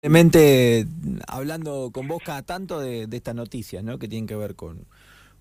Realmente hablando con vos cada tanto de, de estas noticias, ¿no? Que tienen que ver con,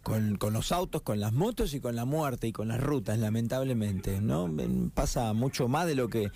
con, los autos, con las motos y con la muerte y con las rutas, lamentablemente, ¿no? Pasa mucho más de lo que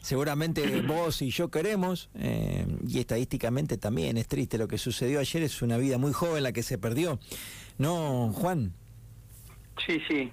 seguramente vos y yo queremos eh, y estadísticamente también es triste lo que sucedió ayer, es una vida muy joven la que se perdió, ¿no, Juan? Sí, sí.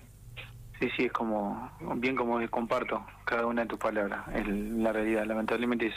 Sí, sí, es como, bien como comparto cada una de tus palabras. Es la realidad. Lamentablemente es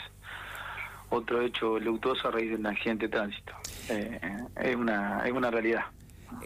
otro hecho luctuoso a raíz de un accidente de tránsito. Eh, es, una, es una realidad.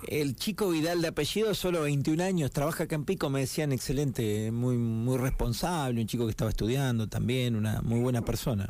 El chico Vidal de apellido, solo 21 años, trabaja acá en Pico, me decían excelente, muy muy responsable, un chico que estaba estudiando también, una muy buena persona.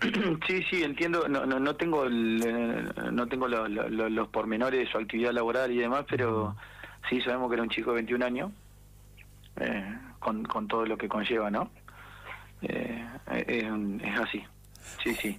Sí, sí, entiendo. No, no, no tengo el, eh, no tengo lo- lo- lo- los pormenores de su actividad laboral y demás, pero sí sabemos que era un chico de 21 años, eh, con, con todo lo que conlleva, ¿no? Eh, es, es así. Sí, sí.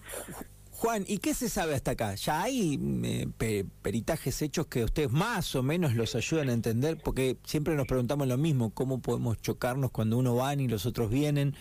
Juan, ¿y qué se sabe hasta acá? ¿Ya hay eh, pe- peritajes hechos que ustedes más o menos los ayudan a entender? Porque siempre nos preguntamos lo mismo, ¿cómo podemos chocarnos cuando uno va y los otros vienen?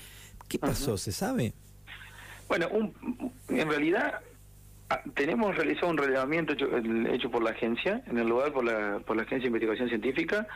¿Qué pasó? ¿Se sabe? Bueno, un- en realidad ah, tenemos realizado un relevamiento hecho, hecho por la agencia, en el lugar por la, por la Agencia de Investigación Científica,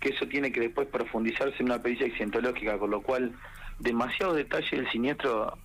que eso tiene que después profundizarse en una pericia accidentológica, con lo cual demasiado detalle del siniestro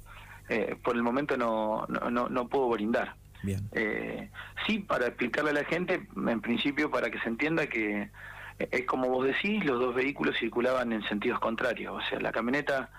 eh, por el momento no, no, no, no puedo brindar. Bien. Eh, sí, para explicarle a la gente, en principio, para que se entienda que eh, es como vos decís, los dos vehículos circulaban en sentidos contrarios. O sea, la camioneta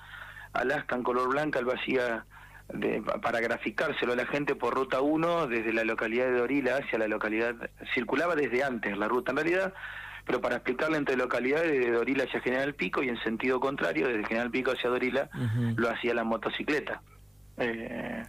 Alaska en color blanca, el vacía de- para graficárselo a la gente por ruta 1, desde la localidad de Dorila hacia la localidad, circulaba desde antes la ruta en realidad, pero para explicarle entre localidades de Dorila hacia General Pico y en sentido contrario, desde General Pico hacia Dorila, lo hacía la motocicleta. Eh,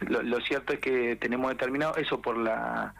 lo, lo cierto es que tenemos determinado eso por la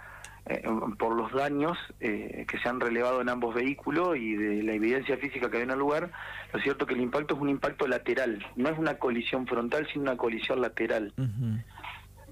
eh, por los daños eh, que se han relevado en ambos vehículos y de la evidencia física que hay en el lugar, lo cierto es que el impacto es un impacto lateral, no es una colisión frontal, sino una colisión lateral.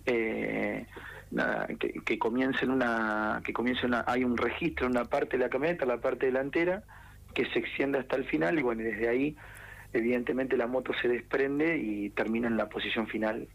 Eh, nada, que, que comience en una, que comience una, hay un registro en una parte de la camioneta, la parte delantera, que se extiende hasta el final y bueno, desde ahí evidentemente la moto se desprende y termina en la posición final,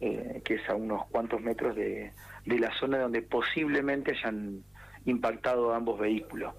eh, que es a unos cuantos metros de, de la zona donde posiblemente hayan impactado ambos vehículos.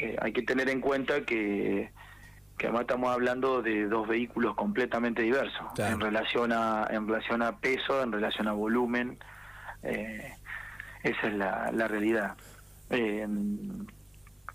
Eh, hay que tener en cuenta que, que además estamos hablando de dos vehículos completamente diversos Claro. en relación a en relación a peso, en relación a volumen. eh, esa es la, la realidad.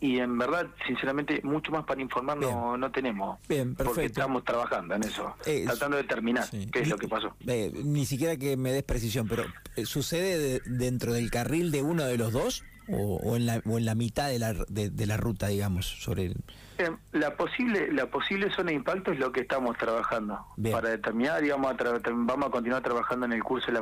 Y en verdad, sinceramente, mucho más para informar no, no tenemos. Bien, Porque perfecto. estamos trabajando en eso, Eh, tratando de determinar Sí. qué es Ni- lo que pasó. eh, ni siquiera que me des precisión, pero eh, ¿sucede de- dentro del carril de uno de los dos? ¿O, o en, la, o en la mitad de la, de, de la ruta, digamos? sobre el... Eh, La posible la posible zona de impacto es lo que estamos trabajando Bien. para determinar, digamos, a tra- vamos a continuar trabajando en el curso de la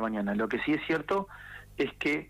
mañana. Lo que sí es cierto es que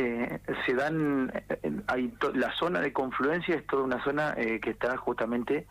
eh, se dan, eh, hay to- la zona de confluencia es toda una zona eh, que está justamente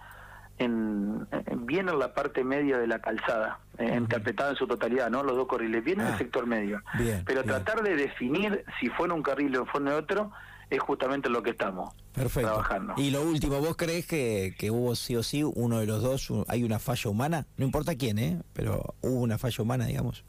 en, en- bien en la parte media de la calzada, eh, interpretada en su totalidad, ¿no? Los dos carriles, bien en Ah, el sector medio. bien, Pero bien. tratar de definir si fuera un carril o fuera otro es justamente lo que estamos Perfecto. trabajando. Y lo último, ¿vos crees que, que hubo sí o sí uno de los dos, un- hay una falla humana? No importa quién, ¿eh? Pero hubo una falla humana, digamos.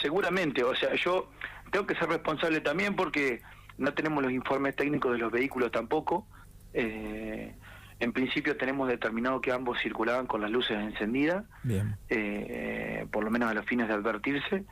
Seguramente, o sea, yo tengo que ser responsable también porque no tenemos los informes técnicos de los vehículos tampoco. Eh, en principio tenemos determinado que ambos circulaban con las luces encendidas, Bien. eh, por lo menos a los fines de advertirse,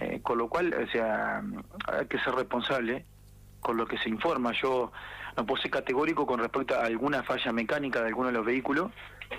eh, con lo cual, o sea, hay que ser responsable con lo que se informa. Yo no puedo ser categórico con respecto a alguna falla mecánica de alguno de los vehículos,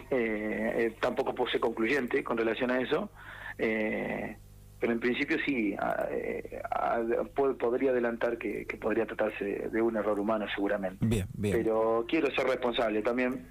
eh, eh, tampoco puedo ser concluyente con relación a eso, eh, pero en principio sí, a- eh, a- podría adelantar que, que podría tratarse de, un error humano seguramente. Bien, bien. Pero quiero ser responsable también.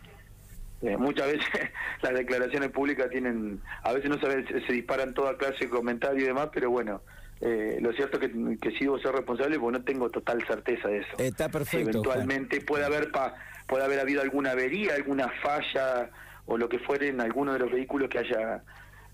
Eh, muchas veces las declaraciones públicas tienen, a veces no se, se disparan toda clase de comentarios y demás, pero bueno, eh, lo cierto es que, que sí debo ser responsable porque no tengo total certeza de eso. Está perfecto. eventualmente puede haber pa- puede haber habido alguna avería, alguna falla o lo que fuere en alguno de los vehículos que haya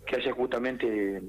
que haya justamente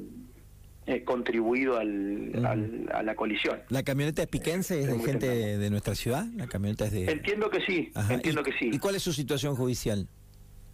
eh, contribuido al, a la colisión. ¿La camioneta es piquense? ¿Es de gente de, de nuestra ciudad? ¿La camioneta es de...? Entiendo que sí, Ajá. entiendo ¿Y- que sí. ¿Y cuál es su situación judicial?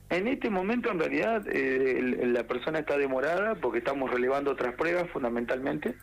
En este momento, en realidad, eh, la persona está demorada porque estamos relevando otras pruebas, fundamentalmente,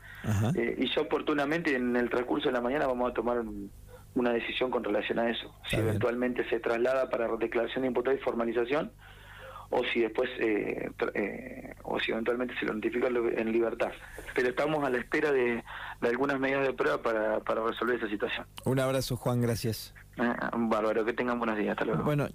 eh, y ya oportunamente en el transcurso de la mañana vamos a tomar una decisión con relación a eso. si eventualmente se traslada para declaración de imputado y formalización, o si después, eh, o si eventualmente se lo notifica en libertad. Pero estamos a la espera de, algunas medidas de prueba para, para resolver esa situación. Un abrazo, Juan, gracias. bárbaro, que tengan buenos días. Hasta luego. Bueno,